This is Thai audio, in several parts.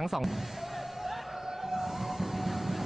ทั้งสอง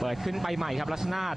เปิดขึ้นไปใหม่ครับรัชนาธ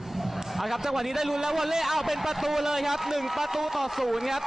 เอาครับจังหวะนี้ได้ลุ้นแล้ววอลเล่เอาเป็นประตูเลยครับ 1 ประตูต่อศูนย์ครับ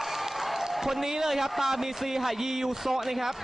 คนนี้เลยครับตามีซีหายียูโซนะครับ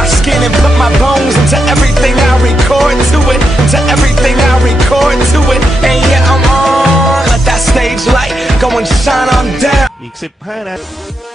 my skin and put my bones into everything I record to it. To everything I record to it. And yeah, I'm on. Let that stage light go and shine on down. อีก 15 นาที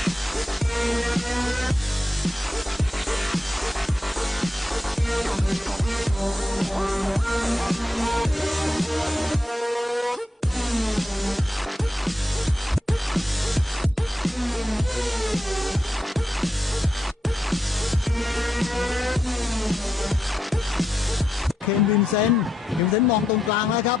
คนวินเซนต์วินเซนต์มองตรงกลางแล้วครับ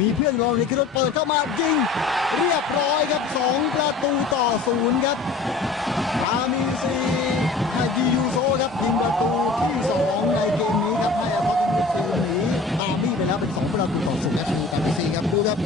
มีเพื่อนรองในขึ้นรถเปิดเข้ามายิง เรียบร้อยครับ 2 ประตูต่อศูนย์ครับอามินซีฮาจิยูโซครับยิงประตูที่ 2 ในเกมนี้ครับให้อาพอตมิดฟิลด์หนีตามบี้ไปแล้วเป็น 2 ประตูต่อศูนย์ครับดูตามิซีครับดูครับ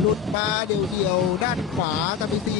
หลุดมาเดี่ยวๆด้านขวาตามิซี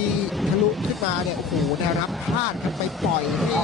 ทะลุขึ้นมาเนี่ยโอ้โหนะรับพลาดไปปล่อยให้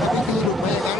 ตามิซีหลุดมาอย่างนั้น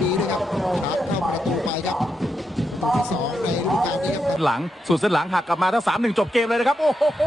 นก็เปิดดีด้วยครับครับเข้าประตูไปครับประตูที่สองในฤดูกาลนี้ครับหลังสุดเส้นหลังหักกลับมาทั้งสามหนึ่งจบเกมเลยนะครับ โอ้โห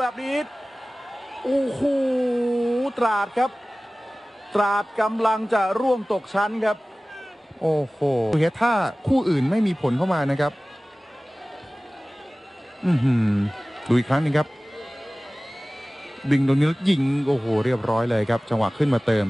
แบบนี้โอ้โหตราดครับ ตราดกำลังจะร่วงตกชั้นครับ โอ้โหเฮถ้าคู่อื่นไม่มีผลเข้ามานะครับ อือหือดูอีกครั้งหนึงครับดึงตรงนี้แล้วยิงโอ้โหเรียบร้อยเลยครับ จังหวะขึ้นมาเติม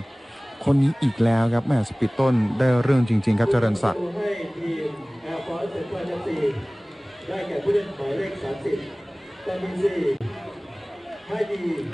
คนนี้อีกแล้วครับแม่สปีดต้นได้เรื่องจริง ๆ ครับเจริญศักดิ์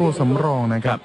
ตัวสำรองนะครับ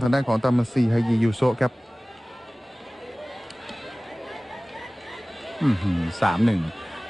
ทางด้านของตามาซีไฮยียูโซะครับสามหนึ่ง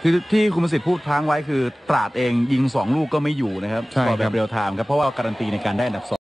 คือที่คุณประสิทธิ์พูดค้างไว้คือตราดเองยิงสองลูกก็ไม่อยู่นะครับใช่ก็คแบรับบเรียลไทม์ครับเพราะว่าการันตีในการได้อันดับสอง